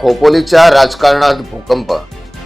खोपोलीच्या राजकारणात भूकंप.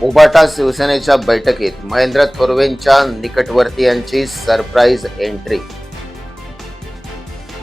उबाटा शिवसेनेच्या बैठकीत महेंद्र थोरवेंच्या निकटवर्तीयांची surprise entry.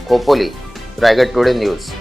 Khopoli Raigad today news.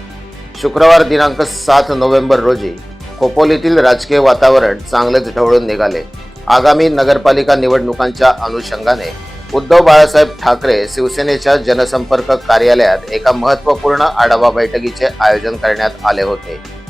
शुक्रवार दिनांक सात नोव्हेंबर रोजी खोपोलीतील राजकीय वातावरण चांगलेच ढवळून निघाले. आगामी नगरपालिका निवडणुकांच्या अनुषंगाने उद्धव बाळासाहेब ठाकरे शिवसेनेच्या जनसंपर्क कार्यालयात एका महत्त्वपूर्ण आढावा बैठकीचे आयोजन करण्यात आले होते.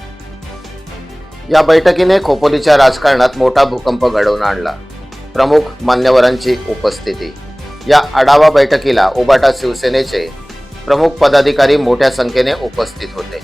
या बैठकीने खोपोलीच्या राजकारणात मोठा भूकंप घडवून आणला. प्रमुख मान्यवरांची उपस्थिती. या आढावा बैठकीला उबाटा शिवसेनेचे प्रमुख पदाधिकारी मोठ्या संख्येने उपस्थित होते.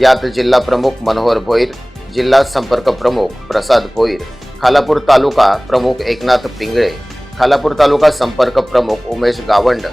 यात जिल्हा प्रमुख मनोहर भोईर जिल्हा संपर्क प्रमुख प्रसाद भोईर खालापूर तालुका प्रमुख एकनाथ पिंगळे खालापूर तालुका संपर्क प्रमुख उमेश गावंड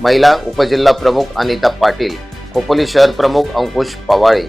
महिला उपजिल्हा प्रमुख अनिता पाटील खोपोली शहर प्रमुख अंकुश पवाळे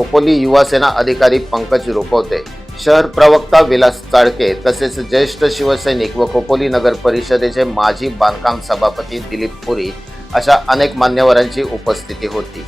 खोपोली युवासेना अधिकारी पंकज रुपवते शहर प्रवक्ता विलास चाळके तसेच ज्येष्ठ शिवसैनिक व खोपोली नगर परिषदेचे माजी बांधकाम सभापती दिलीप पुरी अशा अनेक मान्यवरांची उपस्थिती होती.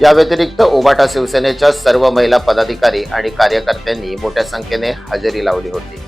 या व्यतिरिक्त ओबाटा शिवसेनेच्या सर्व महिला पदाधिकारी आणि कार्यकर्त्यांनी मोठ्या संख्येने हजेरी लावली होती.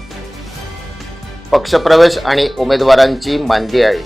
पक्षप्रवेश आणि उमेदवारांची मांदियाळी.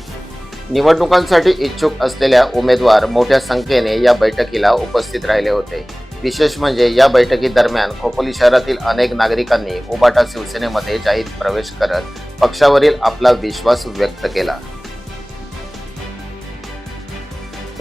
निवडणुकांसाठी इच्छुक असलेल्या उमेदवार मोठ्या संख्येने या बैठकीला उपस्थित राहिले होते. विशेष म्हणजे या बैठकीदरम्यान खोपोली शहरातील अनेक नागरिकांनी उबाटा शिवसेनेमध्ये जाहीर प्रवेश करत पक्षावरील आपला विश्वास व्यक्त केला.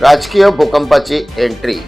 राजकीय भूकंपाची एंट्री.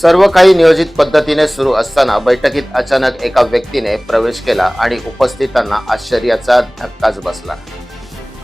सर्व काही नियोजित पद्धतीने सुरू असताना बैठकीत अचानक एका व्यक्तीने प्रवेश केला आणि उपस्थितांना आश्चर्याचा धक्काच बसला.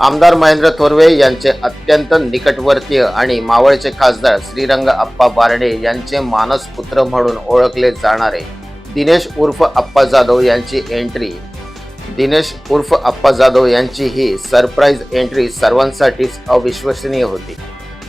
आमदार महेंद्र थोरवे यांचे अत्यंत निकटवर्तीय आणि मावळचे खासदार श्रीरंग अप्पा बारडे यांचे मानस पुत्र म्हणून ओळखले जाणारे दिनेश उर्फ अप्पा जाधव यांची एंट्री दिनेश उर्फ अप्पा जाधव यांची ही सरप्राईज एंट्री सर्वांसाठीच अविश्वसनीय होती.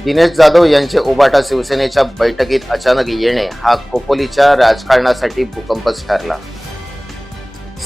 दिनेश जाधव यांचे उबाटा शिवसेनेच्या बैठकीत अचानक येणे हा खोपोलीच्या राजकारणासाठी भूकंपच ठरला.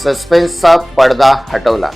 सस्पेन्सचा पडदा हटवला.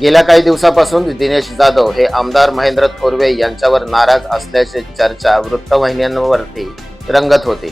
गेल्या काही दिवसापासून दिनेश जाधव हे आमदार महेंद्र थोरवे यांच्यावर नाराज असल्याची चर्चा वृत्तवाहिन्यांवरती रंगत होती.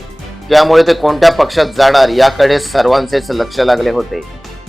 त्यामुळे ते कोणत्या पक्षात जाणार याकडे सर्वांचेच लक्ष लागले होते.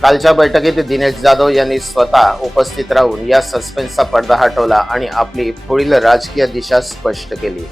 कालच्या बैठकीत दिनेश जाधव यांनी स्वतः उपस्थित राहून या सस्पेन्सचा पडदा हटवला आणि आपली पुढील राजकीय दिशा स्पष्ट केली.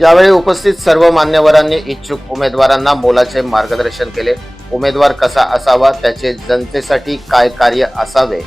यावेळी उपस्थित सर्व मान्यवरांनी इच्छुक उमेदवारांना मोलाचे मार्गदर्शन केले. उमेदवार कसा असावा त्याचे जनतेसाठी काय कार्य असावे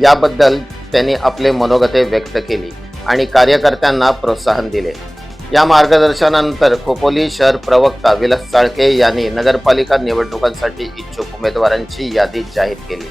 याबद्दल त्यांनी आपले मनोगते व्यक्त केली आणि कार्यकर्त्यांना प्रोत्साहन दिले. या मार्गदर्शनानंतर खोपोली शहर प्रवक्ता विलास चाळके यांनी नगरपालिका निवडणुकांसाठी इच्छुक उमेदवारांची यादी जाहीर केली.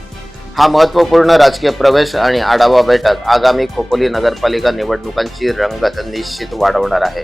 हा महत्त्वपूर्ण राजकीय प्रवेश आणि आढावा बैठक आगामी खोपोली नगरपालिका निवडणुकांची रंगत निश्चित वाढवणार आहे.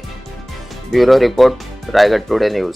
Bureau report Raigad today news.